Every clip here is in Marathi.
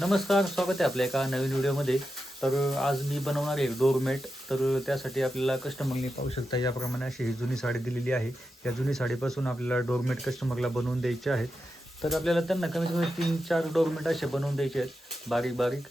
नमस्कार स्वागत आहे आपल्या एका नवीन व्हिडिओमध्ये. तर आज मी बनवणार आहे डोरमेट तर त्यासाठी आपल्याला कस्टमरने पाहू शकता याप्रमाणे अशी ही जुनी साडी दिलेली आहे. या जुनी साडीपासून आपल्याला डोरमेट कस्टमरला बनवून द्यायचे आहेत तर आपल्याला त्यांना कमीत कमी तीन चार डोरमेट असे बनवून द्यायचे आहेत बारीक बारीक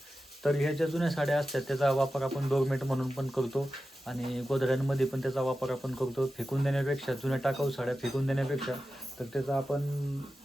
तर ह्या ज्या जुन्या साड्या असतात त्याचा वापर आपण डोरमेट म्हणून पण करतो. आणि गोधड्यांमध्ये पण त्याचा वापर आपण करतो. फेकून देण्यापेक्षा जुन्या टाकाऊ साड्या फेकून देण्यापेक्षा तर त्याचा आपण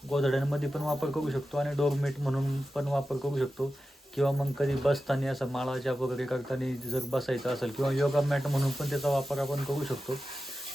गोधड्यांमध्ये पण वापर करू शकतो आणि डोरमेट म्हणून पण वापर करू शकतो. किंवा मग कधी बसताना असं माळाच्या वगैरे करताना जर बसायचं असेल किंवा योगा मॅट म्हणून पण त्याचा वापर आपण करू शकतो.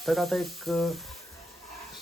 तर आता एक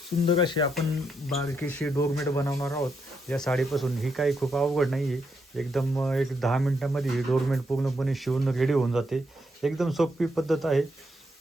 सुंदर अशी आपण बारकीशी डोरमेट बनवणार आहोत. या साडीपासून ही काही खूप अवघड नाही आहे एकदम एक दहा मिनटामध्ये ही डोरमेट पूर्णपणे शिवून रेडी होऊन जाते. एकदम सोपी पद्धत आहे.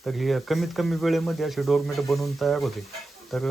तर ही कमीत कमी वेळेमध्ये अशी डोरमेट बनवून तयार होते. तर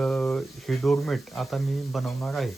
ही डोरमेट आता मी बनवणार आहे.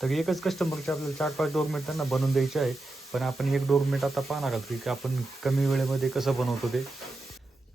तर एकच कस्टमरचे आपल्याला चार पाच डोरमेट त्यांना बनवून द्यायचे आहे. पण आपण एक डोरमेट आता पाहणार आहोत की आपण कमी वेळेमध्ये कसं बनवतो ते.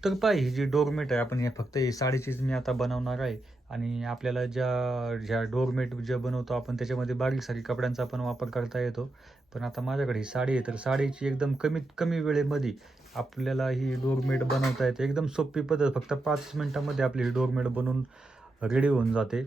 तर पाय ही जी डोरमेट आहे आपण हे फक्त ही साडीचीच मी आता बनवणार आहे. आणि आपल्याला ज्या ज्या डोरमेट ज्या बनवतो आपण त्याच्यामध्ये बारीक सारी कपड्यांचा पण वापर करता येतो. पण आता माझ्याकडे ही साडी आहे तर साडीची एकदम कमीत कमी वेळेमध्ये आपल्याला ही डोरमेट बनवता येते. एकदम सोपी पद्धत फक्त पाच मिनटामध्ये आपली ही डोरमेट बनवून रेडी होऊन जाते.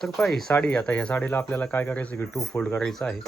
तर पाय साडी आता ह्या साडीला आपल्याला काय करायचं की टू फोल्ड करायचं आहे.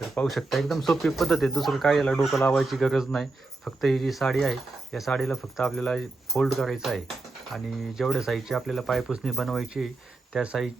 तर पाहू शकता एकदम सोपी पद्धत आहे. दुसरं काय याला डोकं लावायची गरज नाही. फक्त ही जी साडी आहे या साडीला फक्त आपल्याला फोल्ड करायचं आहे. आणि जेवढ्या साईजची आपल्याला पायपुसणी बनवायची आहे, त्या साईज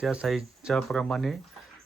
त्या साईजच्या प्रमाणे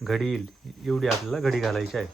घडी येईल. एवढी आपल्याला घडी घालायची आहे.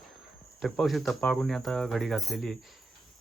तर पाहू शकता पारून आता घडी घातलेली आहे.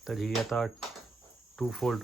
तर ही आता टू फोल्ड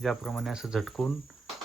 ज्याप्रमाणे असं झटकून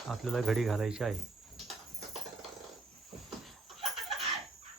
आपल्याला घडी घालायची आहे.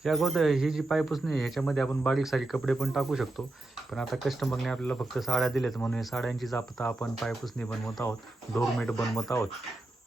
या अगोदर ही जी पायपुसणी आहे ह्याच्यामध्ये आपण बारीक सारी कपडे पण टाकू शकतो. पण आता कस्टमरने आपल्याला फक्त साड्या दिल्यात म्हणून या साड्यांची जापता आपण पायपुसणी बनवत आहोत डोरमेट बनवत आहोत.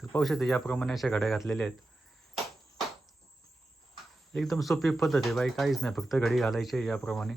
तर पाहू शकते याप्रमाणे अशा घड्या घातलेल्या आहेत. एकदम सोपी पद्धत आहे बाई काहीच नाही फक्त घडी घालायची आहे याप्रमाणे.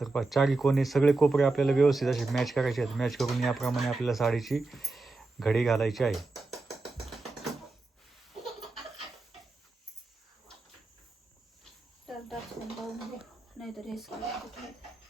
तर पहा चारी कोणी सगळे कोपरे आपल्याला व्यवस्थित असे मॅच करायचे आहेत. मॅच करून याप्रमाणे आपल्याला साडीची घडी घालायची आहे.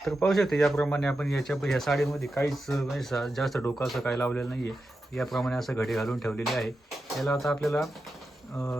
तर पाहू शकते याप्रमाणे आपण याच्या या साडीमध्ये काहीच म्हणजे जास्त डोकं असं काही लावलेलं नाही आहे याप्रमाणे असं घडी घालून ठेवलेली आहे. याला आता आपल्याला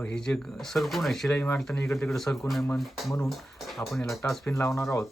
ही जे सरकून आहे शिलाई मारताना इकडे तिकडे सरकून आहे म्हणून आपण याला टास्पिन लावणार आहोत.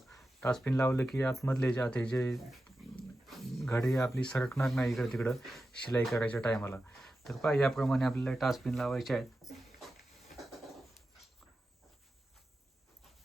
टाचपिन लावलं की आतमधले जे आता जे घडी आपली सरकणार नाही इकडं तिकडं शिलाई करायच्या टायमाला. तर पहा याप्रमाणे आपल्याला टाचपिन लावायचे आहेत.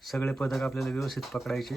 सगळे पदक आपल्याला व्यवस्थित पकडायचे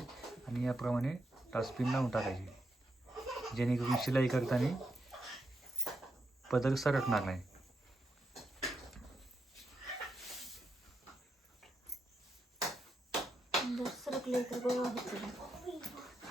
आणि याप्रमाणे टाचपिन लावून टाकायचे. जेणेकरून शिलाई करताना पदक सरकणार नाही जर सरकले तर गोळा होतो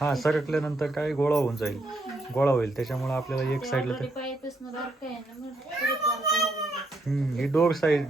हां सरकल्यानंतर काय गोळा होऊन जाईल. गोळा होईल. त्याच्यामुळं आपल्याला एक साईडला तर पायपासून बारका आहे ना मग परत बारका होऊन जातो. हम्म, ही डोर साईज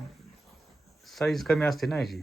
साईज कमी असते ना याची.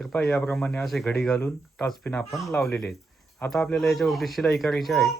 तर पाय याप्रमाणे असे घडी घालून टाचपिन आपण लावलेले आहेत. आता आपल्याला याच्यावरती शिलाई करायची आहे.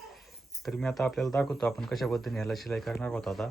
तर मी आता आपल्याला दाखवतो आपण कशा पद्धतीने ह्याला शिलाई करणार आहोत आता.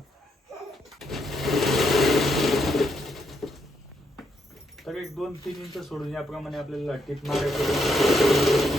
एक दोन तीन इंच सोडून याप्रमाणे आपल्याला टीप मारायचं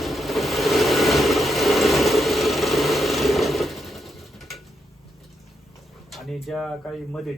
आणि ज्या काही मध्ये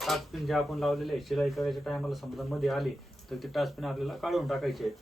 टाचपिन ज्या आपण लावलेले आहे शिलाई करायच्या टायमाला समजा मध्ये आले तर ते टाचपिन आपल्याला काढून टाकायचे आहेत.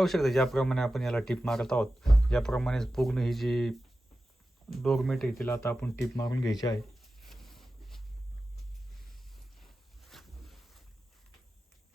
पाहू शकता ज्याप्रमाणे आपण याला टीप मारत आहोत. ज्याप्रमाणे पूर्ण ही जी डोरमेट आहे तिला आता आपण टीप मारून घ्यायची आहे.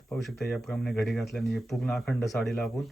पाहू शकता याप्रमाणे घडी घातल्याने पूर्ण अखंड साडीला आपण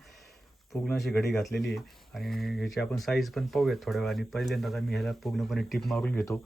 पूर्ण अशी घडी घातलेली आहे. आणि ह्याची आपण साईज पण पाहूयात थोड्या वेळाने. पहिल्यांदा आता मी ह्याला पूर्णपणे टीप मारून घेतो.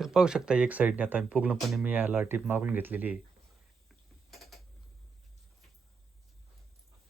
तर पाहू शकता एक साईडने आता पूर्णपणे मी याला टीप मारून घेतलेली आहे.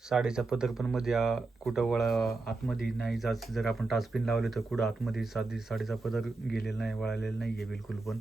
साडीचा पदर पण मध्ये कुठं वळा आतमध्ये नाही जात. जर आपण टाचपिन लावले तर कुठं आतमध्ये साधी साडीचा पदर गेलेला नाही वळालेला नाही आहे बिलकुल पण.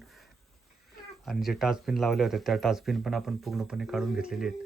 आणि जे टाच लावल्या लावले होते त्या टाच पण आपण पूर्णपणे काढून घेतलेले आहेत.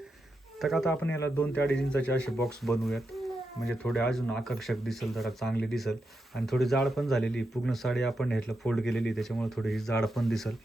तर आता आपण याला दोन ते अडीच इंचाचे असे बॉक्स बनवूयात. म्हणजे थोडे अजून आकर्षक दिसेल जरा चांगले दिसेल. आणि थोडी जाड पण झालेली पूर्ण साडी आपण ह्यातलं फोल्ड केलेली त्याच्यामुळे थोडी ही जाड पण दिसेल.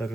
तर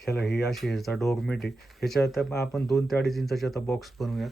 ह्याला ही अशी ह्याचा डोरमेट आहे ह्याच्या आता आपण दोन ते अडीच इंचाचे आता बॉक्स बनवूयात.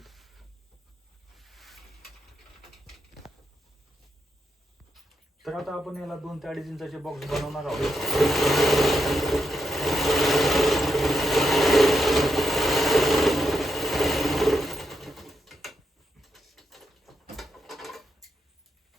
तर आता आपण याला दोन ते अडीच इंचाचे बॉक्स बनवणार आहोत.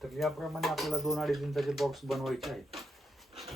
तर याप्रमाणे आपल्याला दोन अडीच इंचाचे बॉक्स बनवायचे आहेत.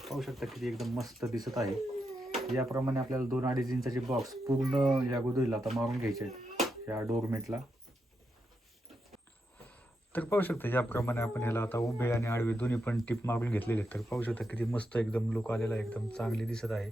पाहू शकता किती एकदम मस्त दिसत आहे. याप्रमाणे आपल्याला दोन अडीच इंचाचे बॉक्स पूर्ण या गोदरीला आता मारून घ्यायचे आहेत या डोरमेटला तर पाहू शकता याप्रमाणे आपण ह्याला आता उभे आणि आडवे दोन्ही पण टिप मारून घेतलेले आहेत. तर पाहू शकता किती मस्त एकदम लुक आलेला एकदम चांगली दिसत आहे.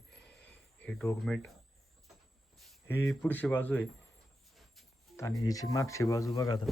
हे डोरमेट ही पुढची बाजू आहे आणि हिची मागची बाजू बघा आता.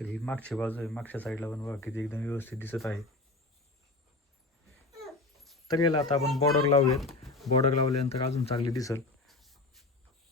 तर ही मागची बाजू आहे मागच्या साईडला पण बघा किती एकदम व्यवस्थित दिसत आहे. तर याला आता आपण बॉर्डर लावूयात. बॉर्डर लावल्यानंतर अजून चांगली दिसल.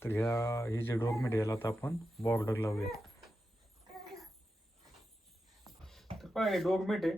तर ह्या हे जे डॉक्युमेंट याला आता आपण बॉर्डर लावूयात. तर काय डॉक्युमेंट आहे.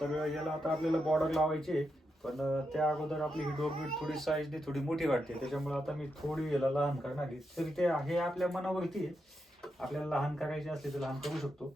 तर याला आता आपल्याला बॉर्डर लावायची आहे. पण त्या अगोदर आपली ही डॉक्युमेंट थोडी साईजने थोडी मोठी वाटते. त्याच्यामुळे आता मी थोडी याला लहान करणार आहे. तर ते हे आपल्या मनावरती आहे. आपल्याला लहान करायचे असले तर लहान करू शकतो.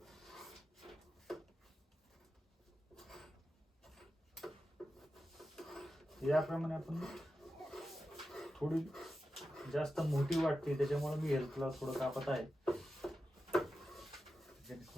याप्रमाणे आपण थोडी जास्त मोठी वाटते. त्याच्यामुळे मी हेल्थला थोडं कापत आहे.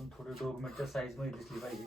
थोडे थोडी डॉक्युमेंटच्या साईजमध्ये दिसली पाहिजे.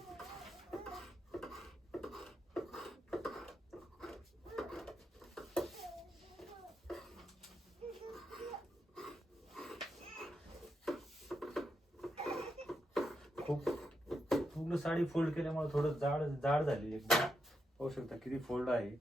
खूप पूर्ण साडी फोल्ड केल्यामुळे थोडं जाड जाड झाली एकदम पाहू शकता किती फोल्ड आहे.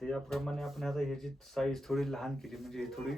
त्याप्रमाणे आपण आता ह्याची साईज थोडी लहान केली. म्हणजे ही थोडी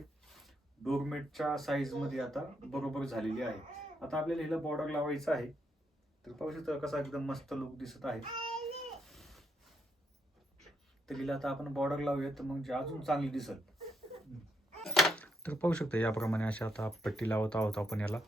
डोरमेटच्या साईजमध्ये आता बरोबर झालेली आहे. आता आपल्याला हिला बॉर्डर लावायचं आहे. तर पाहू शकता कसा एकदम मस्त लुक दिसत आहे. तर हिला आता आपण बॉर्डर लावूया तर म्हणजे अजून चांगली दिसल. तर पाहू शकता याप्रमाणे अशा आता पट्टी लावत आहोत आपण याला.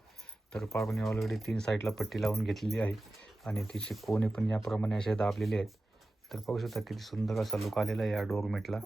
तर पारुणी ऑलरेडी तीन साईडला पट्टी लावून घेतलेली आहे. आणि तिचे कोणे पण याप्रमाणे असे दाबलेले आहेत. तर पाहू शकता किती सुंदर असा लुक आलेला आहे या डोरमेटला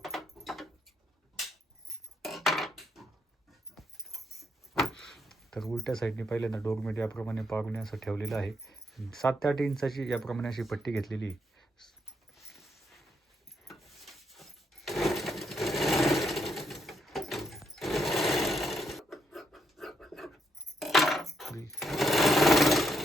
तर उलट्या साईडने पहिल्यांदा डोरमेट याप्रमाणे पारुणे असं ठेवलेलं आहे. सात ते आठ इंचाची याप्रमाणे अशी पट्टी घेतलेली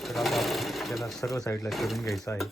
तर आता त्याला सर्व साईडला करून घ्यायचं आहे.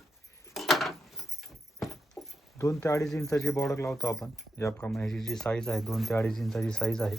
दोन ते अडीच इंचाची बॉर्डर लावतो आपण. याप्रमाणे ह्याची जी साईज आहे दोन ते अडीच इंचाची साईज आहे.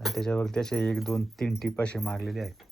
आणि त्याच्यावर त्याचे एक दोन तीन टीप असे मारलेले आहेत.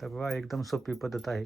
तर बघा एकदम सोपी पद्धत आहे.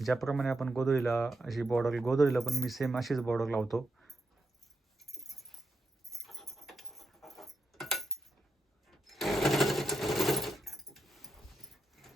ज्याप्रमाणे आपण गोदडीला अशी बॉर्डर गोदडीला पण मी सेम अशीच बॉर्डर लावतो.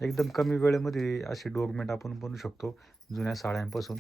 एकदम कमी वेळेमध्ये अशी डोरमेट आपण बनवू शकतो जुन्या साड्यांपासून.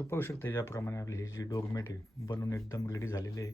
तर पाहू शकता ज्याप्रमाणे आपली ही जी डोरमेट आहे बनवून एकदम रेडी झालेली आहे.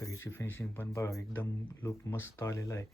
तर हिची फिनिशिंग पण बघा एकदम लुक मस्त आलेला आहे.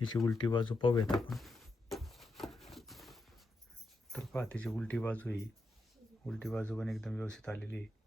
हिची उलटी बाजू पाहूयात आपण. तर पहा तिची उलटी बाजू ही उलटी बाजू पण एकदम व्यवस्थित आलेली आहे.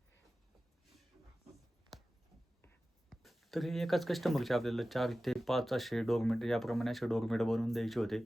तर हे एकाच कस्टमरचे आपल्याला चार ते पाच असे डोरमेट याप्रमाणे असे डोरमेट बनवून द्यायचे होते.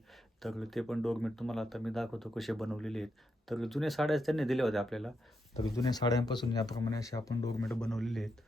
तर ते पण डोरमेट तुम्हाला आता मी दाखवतो कसे बनवलेले आहेत. तर जुन्या साड्याच त्यांनी दिल्या होत्या आपल्याला. तर जुन्या साड्यांपासून याप्रमाणे असे आपण डोरमेट बनवलेले आहेत.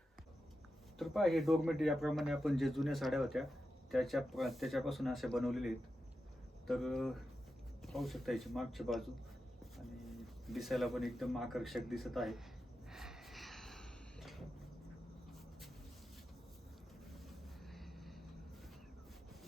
तर पहा हे डोरमेट याप्रमाणे आपण जे जुन्या साड्या होत्या त्याच्या त्याच्यापासून असे बनवलेले आहेत. तर पाहू शकता याची मागची बाजू. आणि दिसायला पण एकदम आकर्षक दिसत आहे.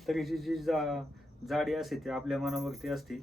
तरीची जी जा जाडी असते ती आपल्या मनावरती असते.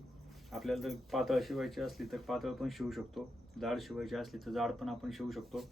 आपल्याला जर पातळ शिवायची असली तर पातळ पण शिवू शकतो. जाड शिवायची असली तर जाड पण आपण शिवू शकतो.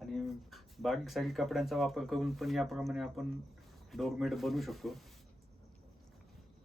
आणि बारीक सारीक कपड्यांचा वापर करून पण याप्रमाणे आपण डोरमेट बनवू शकतो.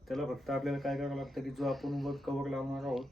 त्याला फक्त आपल्याला काय करावं लागतं की जो आपण वर कवर लावणार आहोत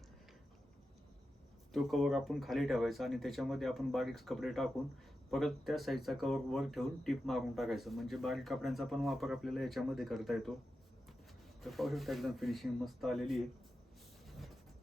तो कवर आपण खाली ठेवायचा आणि त्याच्यामध्ये आपण बारीक कपडे टाकून परत त्या साईजचा कवर वर ठेवून टीप मारून टाकायचं. म्हणजे बारीक कपड्यांचा पण वापर आपल्याला याच्यामध्ये करता येतो. तर पाहू शकता एकदम फिनिशिंग मस्त आलेली आहे.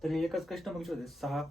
तर हे एकच कस्टमरचे होते. सहा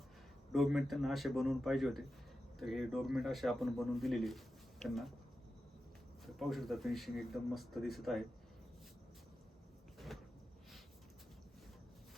डोरमेट त्यांना असे बनवून पाहिजे होते. तर हे डोरमेट असे आपण बनवून दिलेले आहे त्यांना. तर पाहू शकता फिनिशिंग एकदम मस्त दिसत आहे.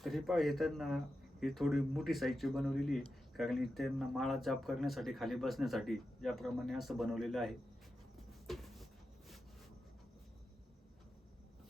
तर हे पहा हे त्यांना ही थोडी मोठी साईजची बनवलेली आहे. कारण इथे त्यांना माळा जाप करण्यासाठी खाली बसण्यासाठी याप्रमाणे असं बनवलेलं आहे.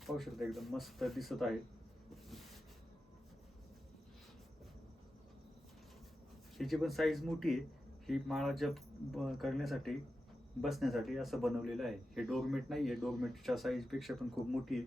पाहू शकता एकदम मस्त दिसत आहे. हिची पण साईज मोठी आहे. ही माळा जप करण्यासाठी बसण्यासाठी असं बनवलेलं आहे. हे डोरमेट नाही आहे. डोरमेटच्या साईजपेक्षा पण खूप मोठी आहे.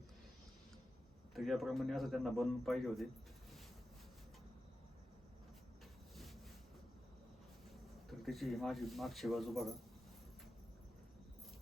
तर याप्रमाणे असं त्यांना बनवून पाहिजे होते. तिची ही माझी मागची बाजू बघा.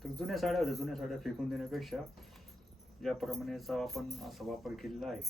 तर जुन्या साड्या होत्या जुन्या साड्या फेकून देण्यापेक्षा याप्रमाणे याचा आपण असा वापर केलेला आहे.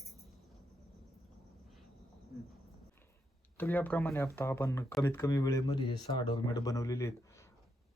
तर याप्रमाणे आता आपण कमीत कमी वेळेमध्ये हे सहा डोरमेट बनवलेले आहेत.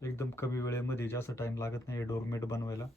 एकदम कमी वेळेमध्ये जास्त टाइम लागत नाही हे डोरमेट बनवायला.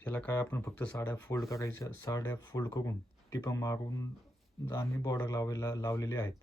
ह्याला काय आपण फक्त साड्या फोल्ड करायच्या साड्या फोल्ड करून टिपा मारून आणि बॉर्डर लावायला लावलेले आहेत.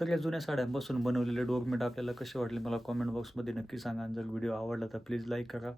तर या जुन्या साड्यांपासून बनवलेले डोरमेट आपल्याला कसे वाटले मला कॉमेंट बॉक्समध्ये नक्की सांगा. जर व्हिडिओ आवडला तर प्लीज लाईक करा.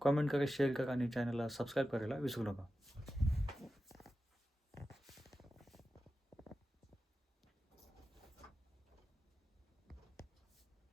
कॉमेंट करा शेअर करा आणि चॅनलला सबस्क्राईब करायला विसरू नका.